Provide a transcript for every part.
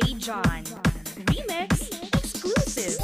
Jay John. Remix exclusive.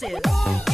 this is.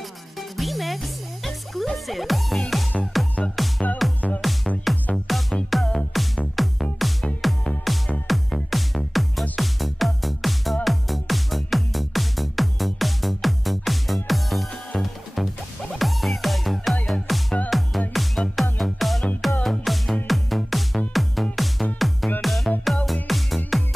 Bluetooth.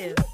exclusive.